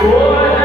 Glória.